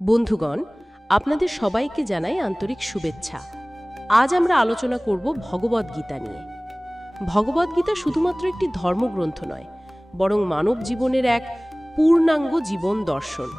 বন্ধুগণ, আপনাদের সবাইকে জানাই আন্তরিক শুভেচ্ছা। আজ আমরা আলোচনা করব ভগবদ্গীতা নিয়ে। ভগবদ্গীতা শুধুমাত্র একটি ধর্মগ্রন্থ নয়, বরং মানব জীবনের এক পূর্ণাঙ্গ জীবন দর্শন।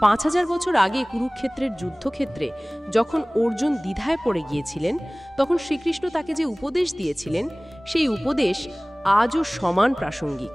পাঁচ হাজার বছর আগে কুরুক্ষেত্রের যুদ্ধক্ষেত্রে যখন অর্জুন দ্বিধায় পড়ে গিয়েছিলেন, তখন শ্রীকৃষ্ণ তাকে যে উপদেশ দিয়েছিলেন, সেই উপদেশ আজও সমান প্রাসঙ্গিক।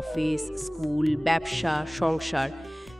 অফিস, স্কুল, ব্যবসা, সংসার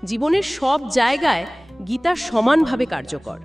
জীবনের সব জায়গায় গীতা সমানভাবে কার্যকর।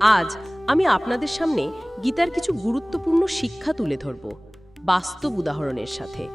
আজ আমি আপনাদের সামনে গীতার কিছু গুরুত্বপূর্ণ শিক্ষা তুলে ধরব, বাস্তব উদাহরণের সাথে,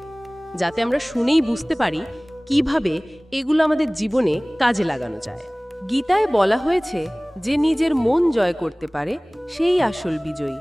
যাতে আমরা শুনেই বুঝতে পারি কীভাবে এগুলো আমাদের জীবনে কাজে লাগানো যায়। গীতায় বলা হয়েছে, যে নিজের মন জয় করতে পারে, সেই আসল বিজয়ী।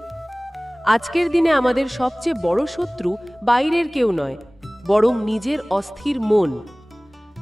আজকের দিনে আমাদের সবচেয়ে বড় শত্রু বাইরের কেউ নয়, বরং নিজের অস্থির মন।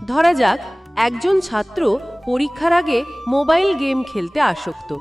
ধরা যাক একজন ছাত্র পরীক্ষার আগে মোবাইল গেম খেলতে আসক্ত।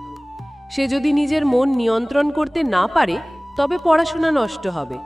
সে যদি নিজের মন নিয়ন্ত্রণ করতে না পারে, তবে পড়াশোনা নষ্ট হবে।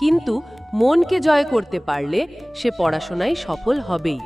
কিন্তু মনকে জয় করতে পারলে সে পড়াশোনায় সফল হবেই।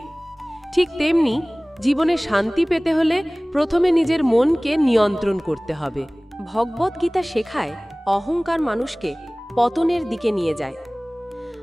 ঠিক তেমনি জীবনে শান্তি পেতে হলে প্রথমে নিজের মনকে নিয়ন্ত্রণ করতে হবে। ভগবদ্গীতা শেখায়, অহংকার মানুষকে পতনের দিকে নিয়ে যায়।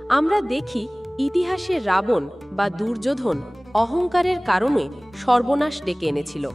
আমরা দেখি ইতিহাসে রাবণ বা দুর্যোধন অহংকারের কারণে সর্বনাশ ডেকে এনেছিল।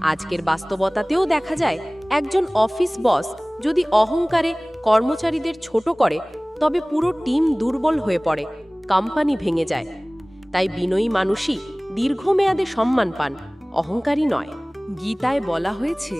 আজকের বাস্তবতাতেও দেখা যায়, একজন অফিস বস যদি অহংকারে কর্মচারীদের ছোট করে, তবে পুরো টিম দুর্বল হয়ে পড়ে, কোম্পানি ভেঙে যায়। তাই বিনয়ী মানুষই দীর্ঘমেয়াদে সম্মান পান, অহংকারী নয়। গীতায় বলা হয়েছে,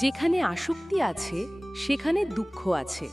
যেখানে আসক্তি আছে, সেখানে দুঃখ আছে।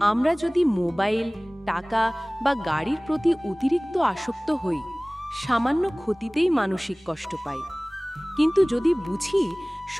আমরা যদি মোবাইল, টাকা বা গাড়ির প্রতি অতিরিক্ত আসক্ত হই সামান্য ক্ষতিতেই মানসিক কষ্ট পাই। কিন্তু যদি বুঝি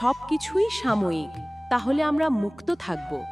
সব কিছুই সাময়িক, তাহলে আমরা মুক্ত থাকব।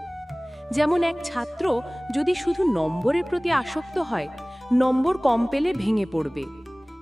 যেমন এক ছাত্র যদি শুধু নম্বরের প্রতি আসক্ত হয়, নম্বর কম পেলে ভেঙে পড়বে।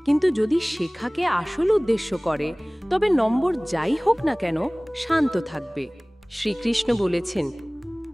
কিন্তু যদি শেখাকে আসল উদ্দেশ্য করে, তবে নম্বর যাই হোক না কেন শান্ত থাকবে। শ্রীকৃষ্ণ বলেছেন,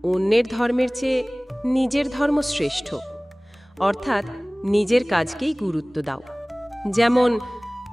অন্যের ধর্মের চেয়ে নিজের ধর্ম শ্রেষ্ঠ। অর্থাৎ নিজের কাজকেই গুরুত্ব দাও। যেমন,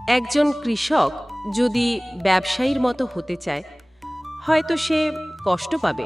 একজন কৃষক যদি ব্যবসায়ীর মতো হতে চায়, হয়তো সে কষ্ট পাবে।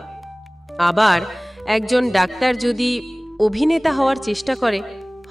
আবার একজন ডাক্তার যদি অভিনেতা হওয়ার চেষ্টা করে,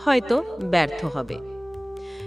হয়তো ব্যর্থ হবে।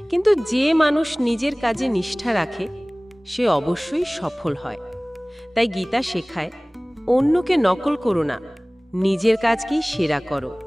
কিন্তু যে মানুষ নিজের কাজে নিষ্ঠা রাখে, সে অবশ্যই সফল হয়। তাই গীতা শেখায়, অন্যকে নকল করো না, নিজের কাজকেই সেরা করো।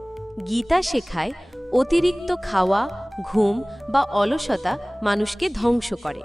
গীতা শেখায় অতিরিক্ত খাওয়া, ঘুম বা অলসতা মানুষকে ধ্বংস করে।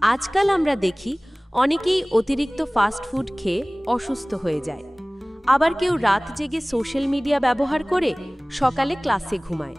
আজকাল আমরা দেখি অনেকেই অতিরিক্ত ফাস্ট ফুড খেয়ে অসুস্থ হয়ে যায়। আবার কেউ রাত জেগে সোশ্যাল মিডিয়া ব্যবহার করে সকালে ক্লাসে ঘুমায়।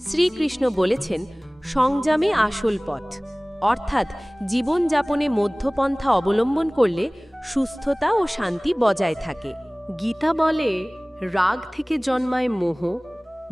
শ্রীকৃষ্ণ বলেছেন, সংযমে আসল পথ। অর্থাৎ জীবনযাপনে মধ্যপন্থা অবলম্বন করলে সুস্থতা ও শান্তি বজায় থাকে। গীতা বলে, রাগ থেকে জন্মায় মোহ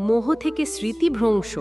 মোহ থেকে স্মৃতিভ্রংশ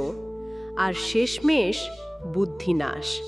আর শেষমেশ বুদ্ধিনাশ।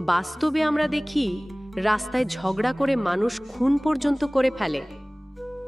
বাস্তবে আমরা দেখি, রাস্তায় ঝগড়া করে মানুষ খুন পর্যন্ত করে ফেলে।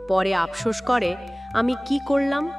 পরে আফসোস করে, আমি কি করলাম?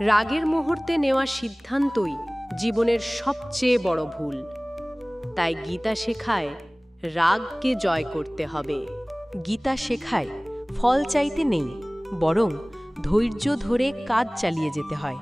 রাগের মুহূর্তে নেওয়া সিদ্ধান্তই জীবনের সবচেয়ে বড় ভুল। তাই গীতা শেখায়, রাগকে জয় করতে হবে। গীতা শেখায়, ফল চাইতে নেই, বরং ধৈর্য ধরে কাজ চালিয়ে যেতে হয়।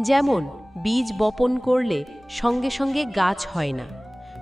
যেমন, বীজ বপন করলে সঙ্গে সঙ্গে গাছ হয় না।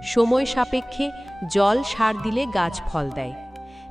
সময় সাপেক্ষে জল সার দিলে গাছ ফল দেয়।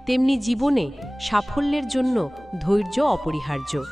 তেমনি জীবনে সাফল্যের জন্য ধৈর্য অপরিহার্য।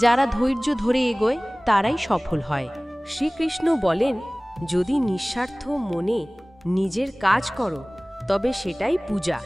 যারা ধৈর্য ধরে এগোয়, তারাই সফল হয়। শ্রীকৃষ্ণ বলেন, যদি নিঃস্বার্থ মনে নিজের কাজ করো, তবে সেটাই পূজা।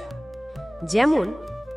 যেমন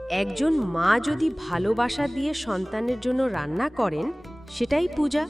একজন মা যদি ভালোবাসা দিয়ে সন্তানের জন্য রান্না করেন, সেটাই পূজা।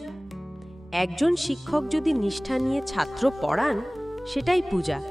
একজন শিক্ষক যদি নিষ্ঠা নিয়ে ছাত্র পড়ান, সেটাই পূজা।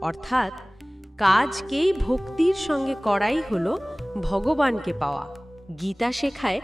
অর্থাৎ কাজকেই ভক্তির সঙ্গে করাই হলো ভগবানকে পাওয়া। গীতা শেখায়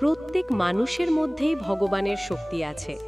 প্রত্যেক মানুষের মধ্যেই ভগবানের শক্তি আছে।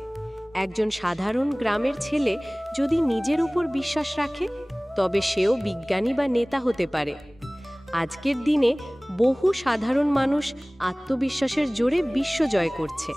একজন সাধারণ গ্রামের ছেলে যদি নিজের উপর বিশ্বাস রাখে, তবে সেও বিজ্ঞানী বা নেতা হতে পারে। আজকের দিনে বহু সাধারণ মানুষ আত্মবিশ্বাসের জোরে বিশ্ব জয় করছে।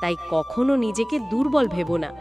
তাই কখনো নিজেকে দুর্বল ভেবো না।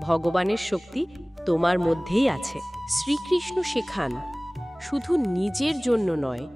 ভগবানের শক্তি তোমার মধ্যেই আছে। শ্রীকৃষ্ণ শেখান, শুধু নিজের জন্য নয়,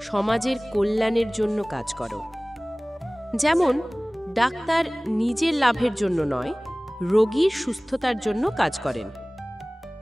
সমাজের কল্যাণের জন্য কাজ করো। যেমন, ডাক্তার নিজের লাভের জন্য নয়, রোগীর সুস্থতার জন্য কাজ করেন।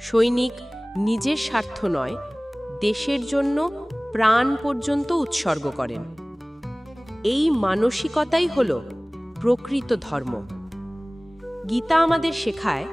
সৈনিক নিজের স্বার্থ নয়, দেশের জন্য প্রাণ পর্যন্ত উৎসর্গ করেন। এই মানসিকতাই হল প্রকৃত ধর্ম। গীতা আমাদের শেখায়,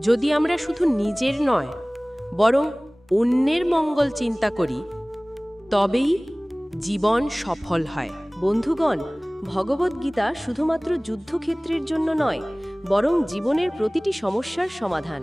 যদি আমরা শুধু নিজের নয়, বরং অন্যের মঙ্গল চিন্তা করি, তবেই জীবন সফল হয়। বন্ধুগণ ভগবদ্গীতা শুধুমাত্র যুদ্ধক্ষেত্রের জন্য নয়, বরং জীবনের প্রতিটি সমস্যার সমাধান।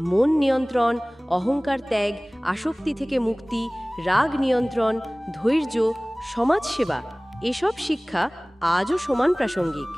মন নিয়ন্ত্রণ, অহংকার ত্যাগ, আসক্তি থেকে মুক্তি, রাগ নিয়ন্ত্রণ, ধৈর্য, সমাজসেবা, এসব শিক্ষা আজও সমান প্রাসঙ্গিক।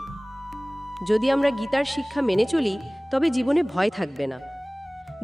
যদি আমরা গীতার শিক্ষা মেনে চলি, তবে জীবনে ভয় থাকবে না।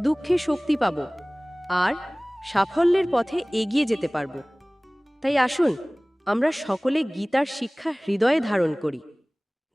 দুঃখে শক্তি পাব, আর সাফল্যের পথে এগিয়ে যেতে পারব। তাই আসুন, আমরা সকলে গীতার শিক্ষা হৃদয়ে ধারণ করি।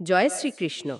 জয় শ্রীকৃষ্ণ।